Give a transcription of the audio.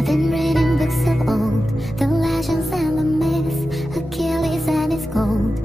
I've been reading books of old, the legends and the myths, Achilles and his gold.